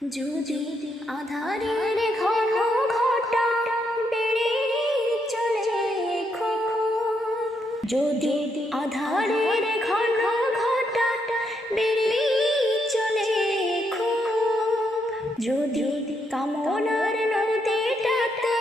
যদি আধারের ঘন ঘটা বেড়ে চলে যদি আধারের ঘন ঘটা বেড়ে চলে যদি কামনার নদীটাতে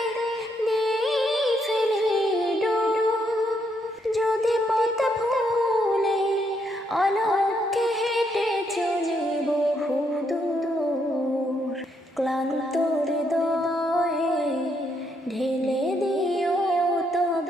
ফেলে যদি পথ ভুলে অলক্ষ্যে ক্লান্ত হৃদয়ে ঢেলে দিও তব।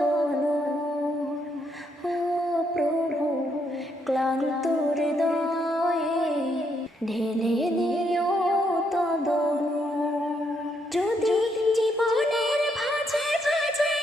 ও প্রভু ক্লান্ত হৃদয়ে ঢেলে দিও তব। যদি জীবনের ভাজে ভাজে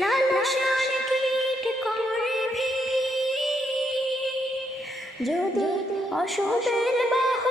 লালসার কীট করে ভিড়, যদি অশুভের বাহু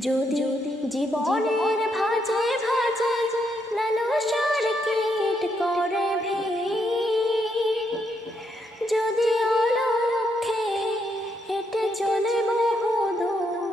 যদি জীবনের ভাজে ভাজে লালসার কীট করে যদি অলক্ষে হেঁটে চলে বহুদূর,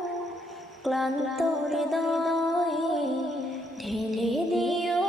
ক্লান্ত হৃদয়ে ঢেলে দিও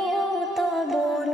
তব নূর।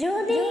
যদি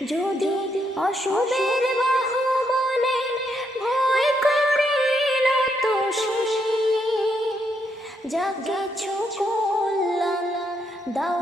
যদি অশুভের বাহু বলে ভয় করে না তো যা কিছু করলাম দাও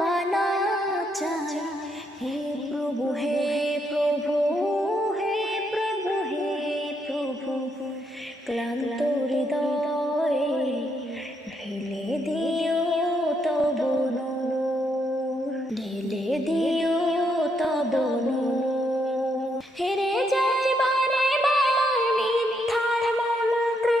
নূর হেরে যায় বারে বার মিথ্যার মন্ত্রে।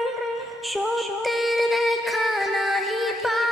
সত্যের দেখা নাহি পায়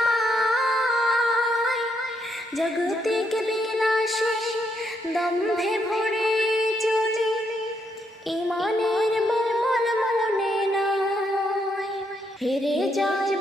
জগতিক বিলাসে দম্ভে ভরে চলে। ইমানের বল মনে নাই। হেরে যায়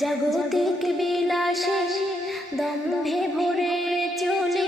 জাগতিক বিলাসে, দম্ভে ভরে চলে,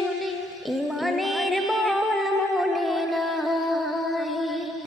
ইমানের বল মনে নাই।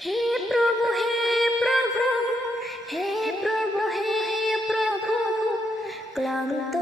হে প্রভু হে প্রভু হে প্রভু হে প্রভু, ক্লান্ত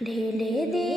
তব নূর। ঢেলে দিও